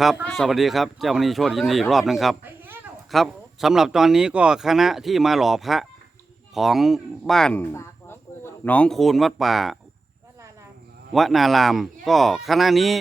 ครับ สวัสดีครับเจ้ามณีโชติยินดีอีกรอบหนึงครับ ครับสำหรับตอนนี้ก็คณะที่มาหล่อพระของบ้านหนองคูนวัดป่าวนาราม ก็คณะนี้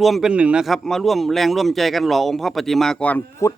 รวมเป็นหนึ่งนะครับ มาร่วมแรงร่วมใจกันหล่อองค์พระปฏิมากรพุทธ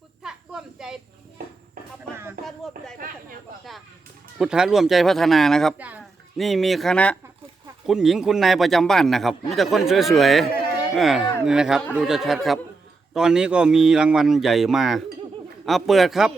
พุทธร่วมใจธรรมะพุทธร่วมใจพัฒนาจ้ะพุทธร่วมใจพัฒนานะครับ จ้ะนี่มีคณะคุณหญิงคุณนายประจำบ้านนะครับมีแต่คนสวยๆ อ่านี่นะครับ ดูจะชัดครับ ตอนนี้ก็มีรางวัลใหญ่มา เอาเปิดครับ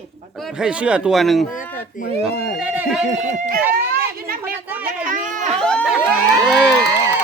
ให้เชื่อตัวหนึ่งครับอยู่นั่นแม่คุณนะคะเอ้ย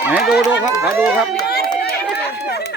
ไหนดูดูครับขอดูครับ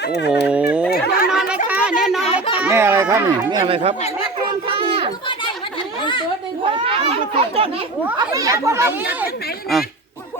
โอ้โหแน่นอนเลยค่ะแน่นอนเลยค่ะแม่อะไรครับนี่แม่อะไรครับแม่คุณค่ะเจ้านี้เอาไปยังพวกเราเนี่ยอะ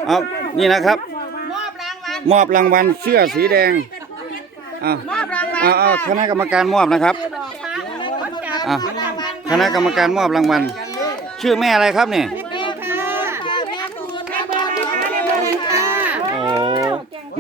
เอานี่นะครับ มอบรางวัลมอบรางวัลเสื้อสีแดง อะมอบรางวัลเอาเอาคณะกรรมการมอบนะครับอะคณะกรรมการมอบรางวัล ชื่อแม่อะไรครับเนี่ยแม่ค่ะแม่คุณแม่บอลแม่บอลค่ะโอ้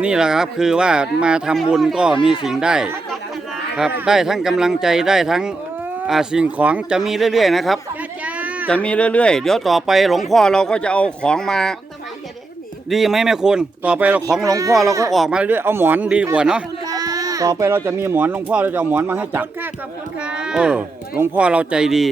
นี่แหละครับคือว่ามาทำบุญก็มีสิ่งได้ ครับได้ทั้งกำลังใจได้ทั้งอ่าสิ่งของจะมีเรื่อยๆนะครับจ้าจ้าจะมีเรื่อยๆ เดี๋ยวต่อไปหลวงพ่อเราก็จะเอาของมาทำไมเฮ็ดได้ดีไหมแม่คุณ ต่อไปเราของหลวงพ่อเราก็ออกมาเรื่อยๆเอาหมอนดีกว่าเนาะ ต่อไปเราจะมีหมอนหลวงพ่อเราจะเอาหมอนมาให้จับ ค่ะขอบคุณค่ะเออหลวงพ่อเราใจดี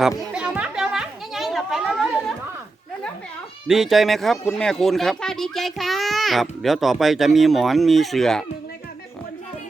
ครับ ไปเอามาไปเอามาใหญ่ๆเราไปแล้วเร็วๆเร็วๆไปเอาดีใจไหมครับ คุณแม่คุณครับ ค่ะดีใจค่ะครับ เดี๋ยวต่อไปจะมีหมอนมีเสือ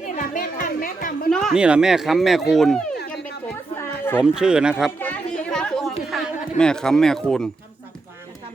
นี่แหละแม่ทำแม่ทำบ่เนาะนี่แหละแม่ค้ำแม่คูณ ยังเป็นผมค่ะสมชื่อนะครับที่ค่ะผมชื่อค่ะแม่ค้ำแม่คูณ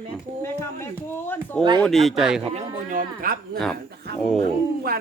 แม่คุณแม่ทำแม่คุณโอ้ดีใจครับ ยังบ่ ยอมครับครับ โอ้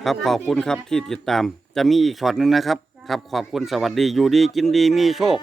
ครับขอบคุณครับที่ติดตาม จะมีอีกช็อตหนึ่งนะครับ ครับขอบคุณสวัสดีอยู่ดีกินดีมีโชค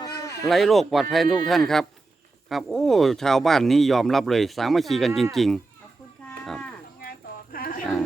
ไร้โรคปลอดภัยทุกท่านครับ ครับ โอ้ ชาวบ้านนี้ยอมรับเลย สามัคคีกันจริง ๆ ขอบคุณค่ะครับ งานต่อค่ะ